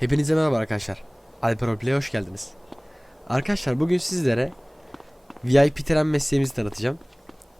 Hepinize merhaba arkadaşlar. Alper Play'e hoş geldiniz. Arkadaşlar bugün sizlere VIP tren mesleğimizi tanıtacağım.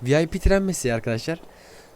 VIP tren mesleği arkadaşlar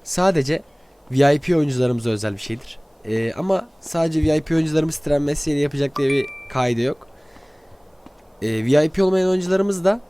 sadece VIP oyuncularımıza özel bir şeydir. Ee, ama sadece VIP oyuncularımız tren mesleğini yapacak diye bir kaide yok. Ee, VIP olmayan oyuncularımız da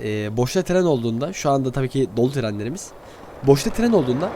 e, boşta tren olduğunda şu anda tabii ki dolu trenlerimiz boşta tren olduğunda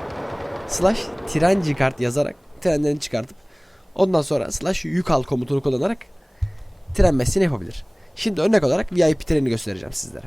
slash trenci kart yazarak trenlerini çıkartıp Ondan sonra slash yük al komutunu kullanarak tren mesleğini yapabilir. Şimdi örnek olarak VIP treni göstereceğim sizlere.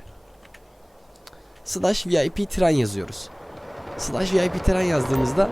Slash VIP tren yazıyoruz. Slash VIP tren yazdığımızda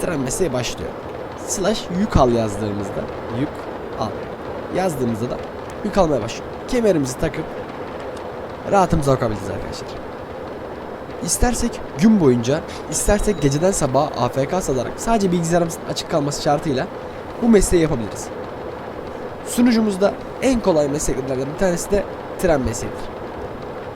tren mesleği başlıyor. Slash yük al yazdığımızda yük al yazdığımızda da yük almaya başlıyor. Kemerimizi takıp rahatımıza bakabiliriz arkadaşlar. İstersek gün boyunca, istersek geceden sabaha AFK salarak sadece bilgisayarımızın açık kalması şartıyla bu mesleği yapabiliriz. Sunucumuzda en kolay mesleklerden bir tanesi de tren mesleğidir.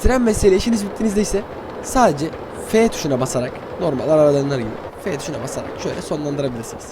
Tren mesleğiyle işiniz bittiğinizde ise sadece F tuşuna basarak normal arabalarınlar gibi F tuşuna basarak şöyle sonlandırabilirsiniz.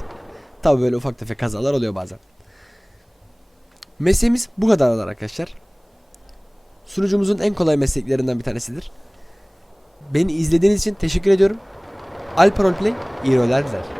Tabi böyle ufak tefek kazalar oluyor bazen. Mesleğimiz bu kadar arkadaşlar. Sunucumuzun en kolay mesleklerinden bir tanesidir. Beni izlediğiniz için teşekkür ediyorum. Alper Roleplay iyi roller diler.